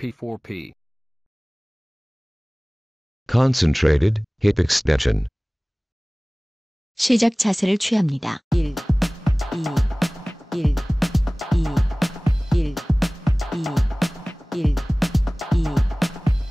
P4P. Concentrated hip extension. 시작 자세를 취합니다. 1, 2, 1, 2, 1, 2, 1, 2,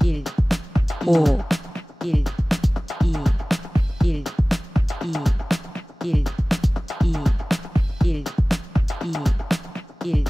1, 5, 1, 2, 1, 2, 1, 2, 1, 2, 1,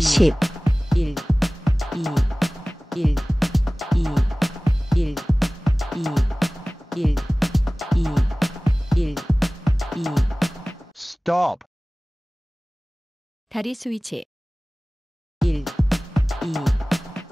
10, Stop. 다리 스위치. 1, 2, 1,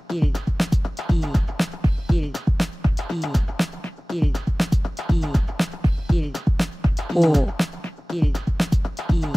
2, 1, 2, 1, 2, 1, 5, 1, 2, 1,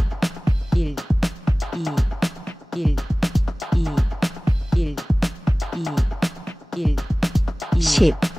2, 1, 2, 1, 2, 1, 10,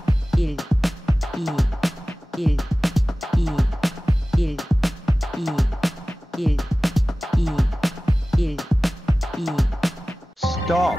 Stop.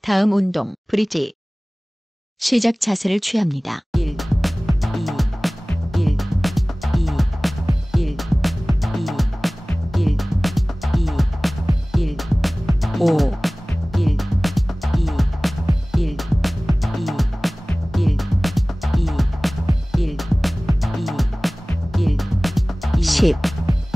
다음 운동, 브릿지. 시작 자세를 취합니다. 1, 2, 1, 2, 1, 2, 1, 2, 1, 5,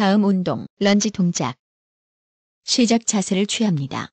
다음 운동, 런지 동작. 시작 자세를 취합니다.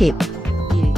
10 1 2 1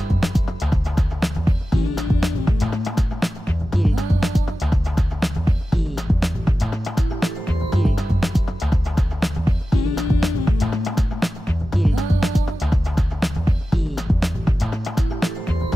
2 1 1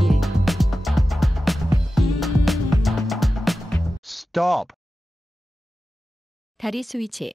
2 Stop. 다리 스위치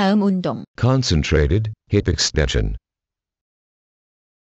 다음 운동, Concentrated hip extension.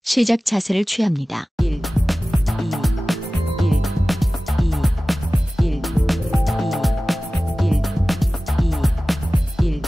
시작 자세를 취합니다. 1 2 1 2 1 2 1 2 1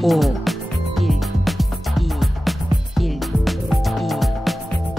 5 1 2 1 2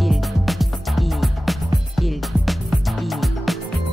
1 2 1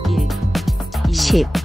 2 1 10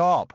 Stop.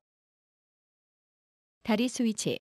다리 스위치.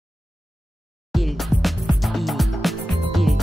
1 2 1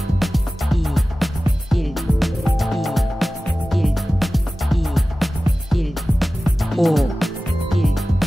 2 1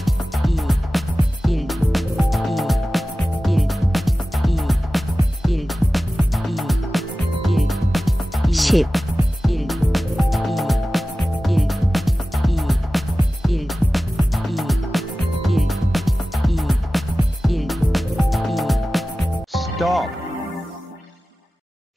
2 1 2 1 5 10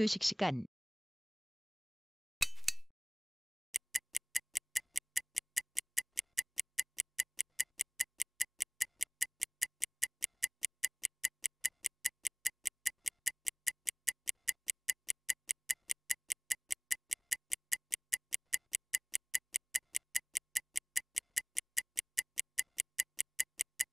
휴식 시간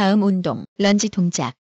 다음 운동 런지 동작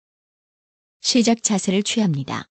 시작 자세를 취합니다.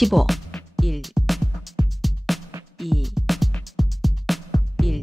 15 1 2 1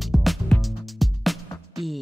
2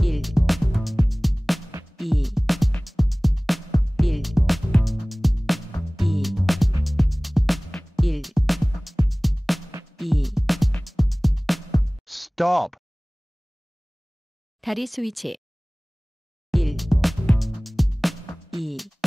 1 2 1 2 1 2 Stop. 다리 스위치. 1 2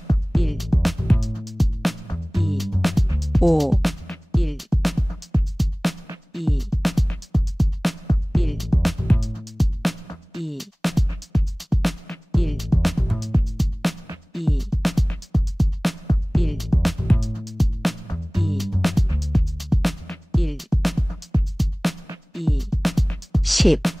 10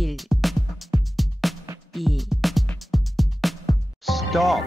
1 2 Stop.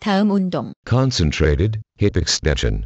다음 운동 Concentrated hip extension.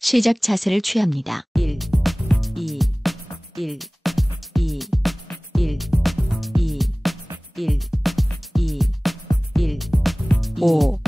시작 자세를 취합니다. 1 2 1 2 1 2 1 2 1 5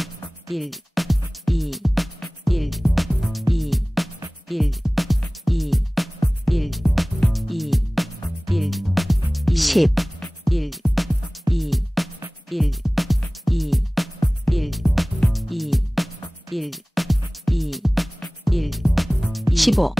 10 1 2 1 2 1 2 1 2 1 15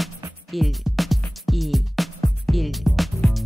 1 2 1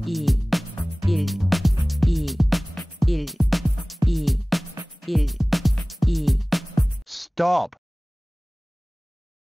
2 1 2 1 2 1 2 Stop.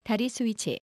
다리 스위치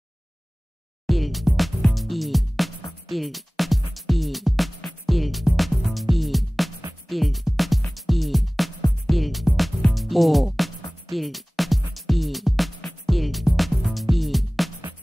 5 1 2 1 2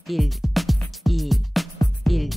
1 2 1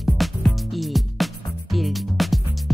2 1 2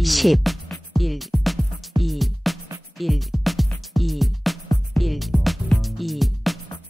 10 1 2 1 2 1 2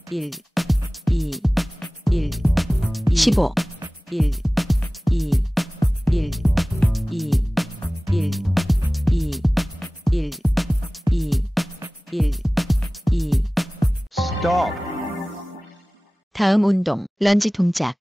1 2 1 15 다음 운동 런지 동작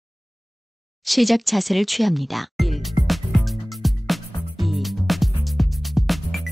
시작 자세를 취합니다. 1 2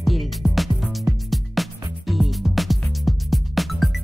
1 2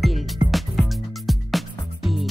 1 2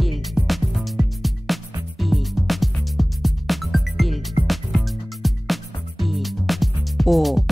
1 2 1 2 5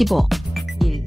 15 1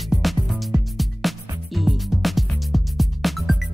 2 1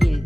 2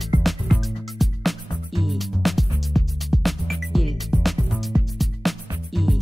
1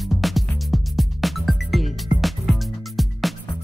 2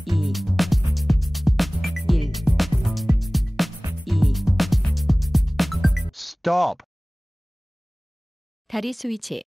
1 2 1 2 Stop. 다리 스위치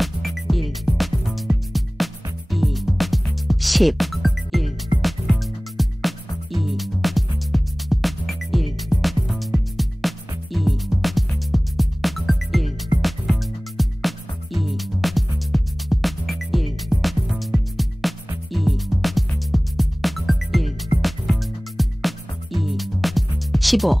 15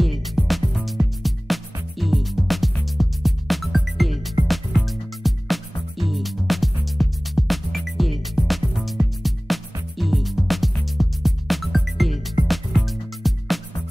1 2 1 2 1 2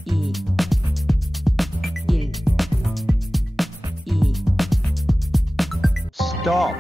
1 2 1 2 Stop.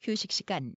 휴식 시간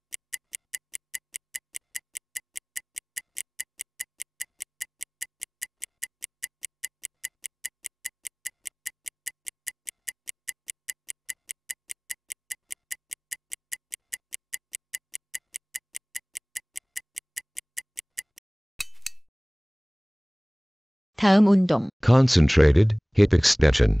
다음 운동 Concentrated hip extension.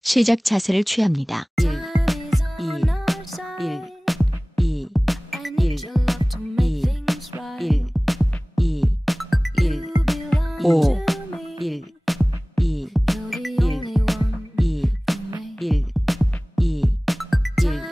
시작 자세를 취합니다. 1 2 1 2 1 2 1 5 1 2 1 2 1 2 1 2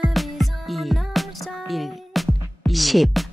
1 10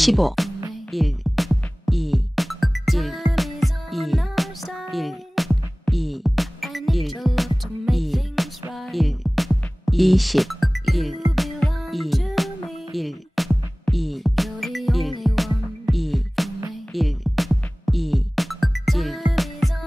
15 1 2 1 2 1 2 1 2 1 20 1 2 1 2 1 2 1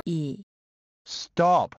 2 Stop.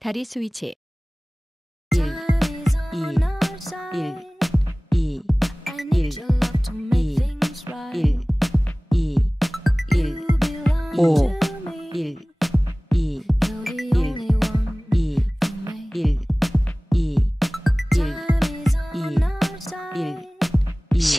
다리 스위치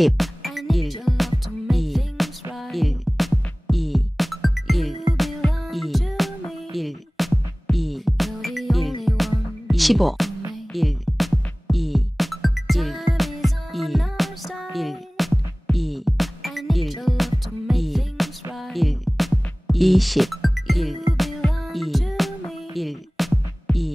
10 1 2 1 2 1 1 2 15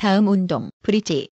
다음 운동 브릿지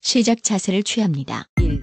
시작 자세를 취합니다. 1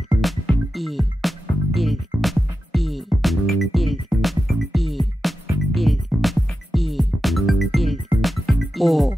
2 1 2 1 2 1 2 1 5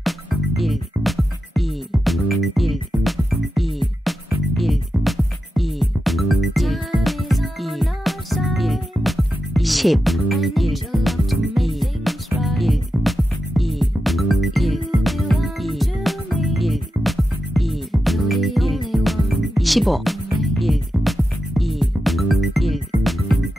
1 2 1 2 1 2 1 10 15 1 2 1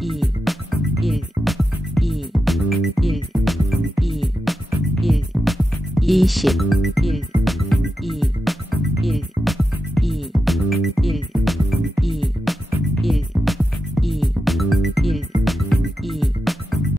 2 1 2 1 2 1 20 1 2 1 2 1 2 1 2 1 2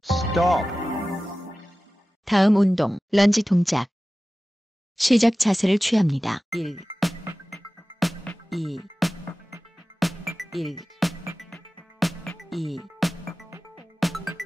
Stop. 다음 운동 런지 동작. 시작 자세를 취합니다. 1 2 1 2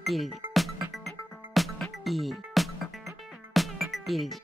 1 2 1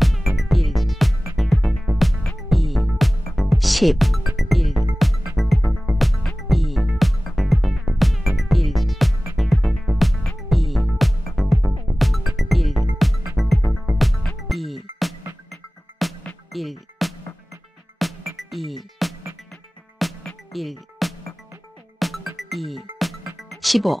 15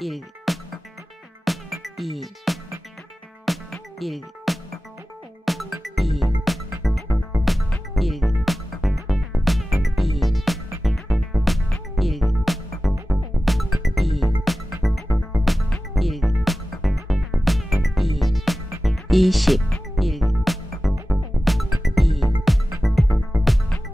1 2 1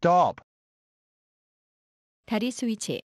Stop. 다리 스위치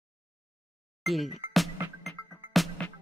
1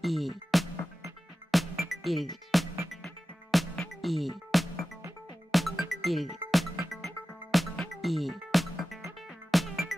2 1 2 1 2 1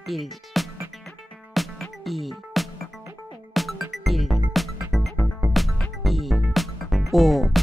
2 1 2 5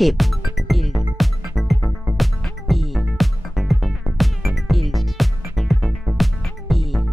10 1 2 1 2 1 2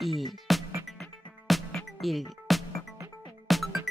1 2 1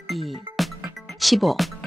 2 15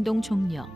운동 종료